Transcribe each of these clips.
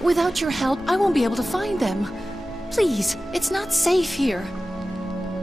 Without your help, I won't be able to find them. Please, it's not safe here.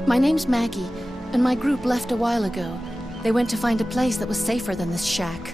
My name's Maggie, and my group left a while ago. They went to find a place that was safer than this shack.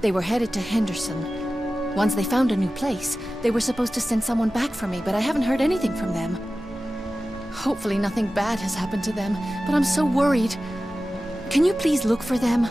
They were headed to Henderson. Once they found a new place, they were supposed to send someone back for me, but I haven't heard anything from them. Hopefully nothing bad has happened to them, but I'm so worried. Can you please look for them?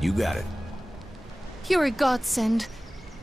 You got it. You're a godsend.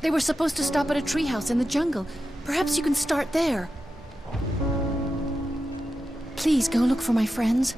They were supposed to stop at a treehouse in the jungle. Perhaps you can start there. Please go look for my friends.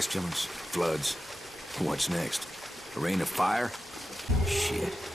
Pestilence, floods. What's next? A rain of fire? Shit.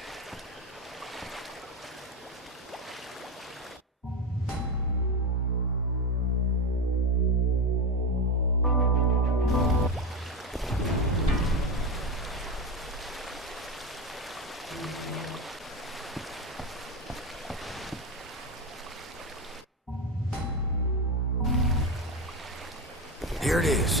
Here it is.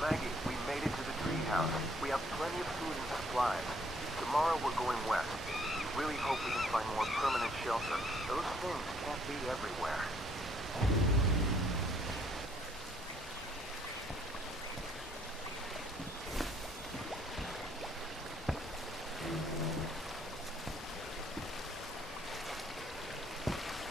Maggie, we made it to the treehouse. We have plenty of food and supplies. Tomorrow we're going west. We really hope we can find more permanent shelter. Those things can't be everywhere.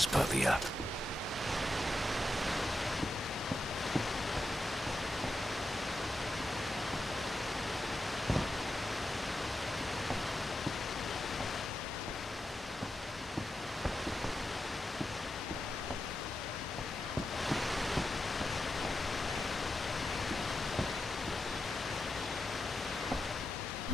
This puppy up.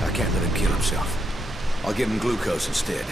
I can't himself. I'll give him glucose instead.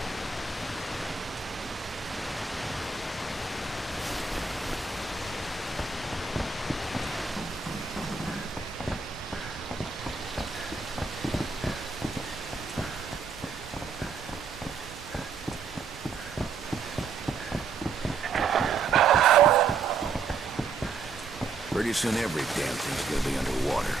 Soon every damn thing's gonna be underwater.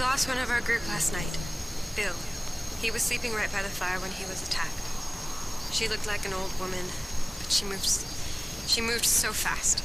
We lost one of our group last night. Bill. He was sleeping right by the fire when he was attacked. She looked like an old woman, but she moved she moved so fast.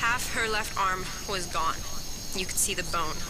Half her left arm was gone. You could see the bone,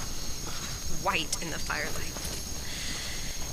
white in the firelight.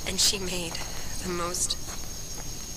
And she made the most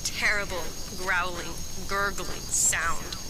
terrible, growling, gurgling sound.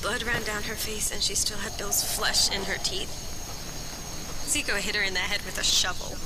Blood ran down her face, and she still had Bill's flesh in her teeth. Zico hit her in the head with a shovel.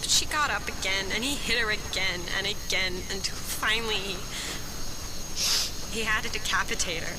But she got up again, and he hit her again and again until finally he had to decapitate her.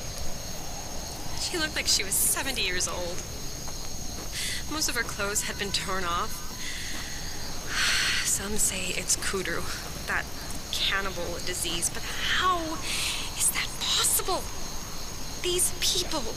She looked like she was 70 years old. Most of her clothes had been torn off. Some say it's Kuru, that cannibal disease, but how is that possible? These people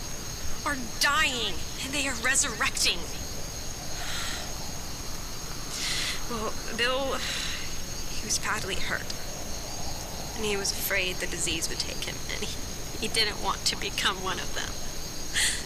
are dying and they are resurrecting. Well, Bill, he was badly hurt. And he was afraid the disease would take him, and he, he didn't want to become one of them.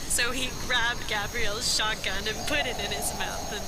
So he grabbed Gabrielle's shotgun and put it in his mouth, and.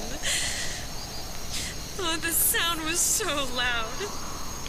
Oh, the sound was so loud.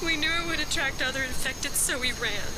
We knew it would attract other infected, so we ran.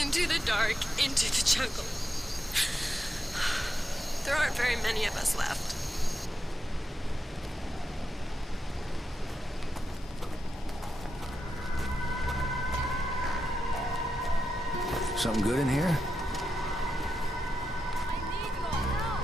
Into the dark, into the jungle. There aren't very many of us left. Something good in here? I need your help!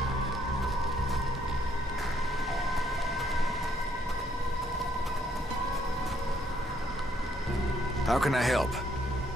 How can I help?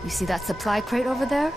You see that supply crate over there?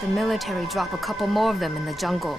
The military drop a couple more of them in the jungle.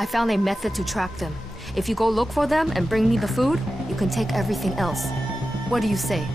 I found a method to track them. If you go look for them and bring me the food, you can take everything else. What do you say?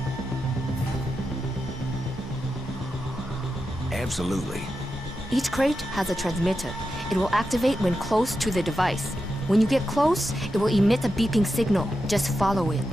Absolutely. Each crate has a transmitter. It will activate when close to the device. When you get close, it will emit a beeping signal. Just follow it.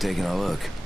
Taking a look.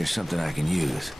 There's something I can use.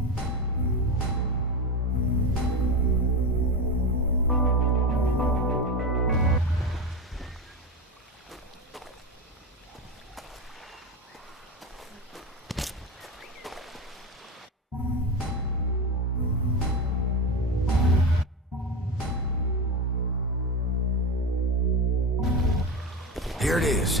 It is.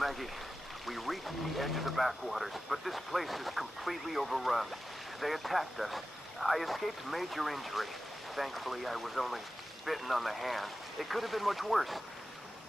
Maggie, we reached the edge of the backwaters, but this place is completely overrun. They attacked us. I escaped major injury. Thankfully, I was only bitten on the hand. It could have been much worse.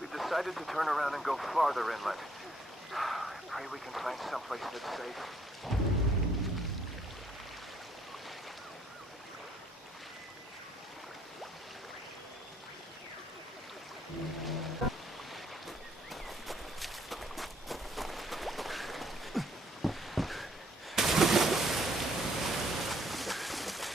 We've decided to turn around and go farther inland. I pray we can find someplace that's safe.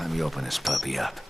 Let me open this puppy up.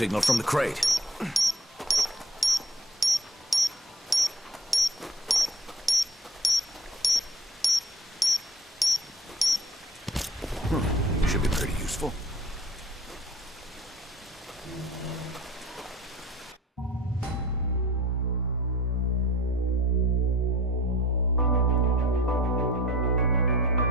Signal from the crate.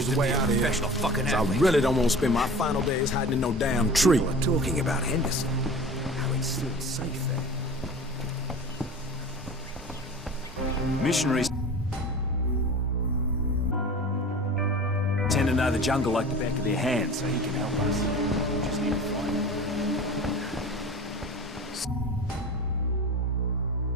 Knows the way out of here. professional fucking 'Cause I really don't want to spend my final days hiding in no damn tree. We're talking about Henderson. How it's still safe there. Missionaries tend to know the jungle like the back of their hand, so he can help us.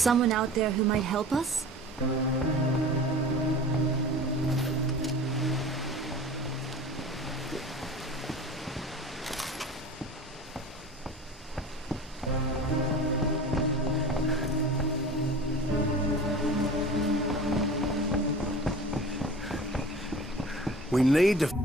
Someone out there who might help us? We need to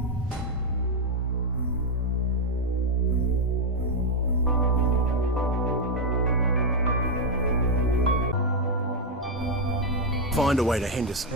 find a way to Henderson.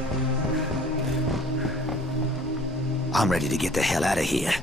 I'm ready to get the hell out of here.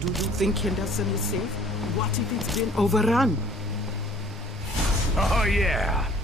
Do you think Henderson is safe? What if it's been overrun? Oh, yeah.